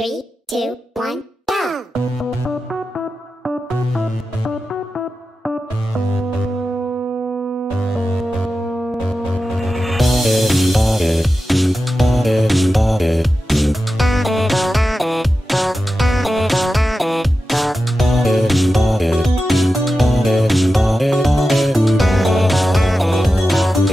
Three, two, one,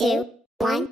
two, one,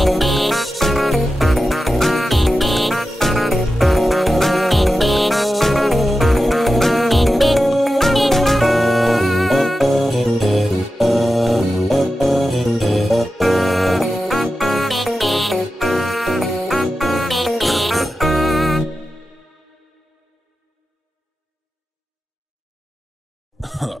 了。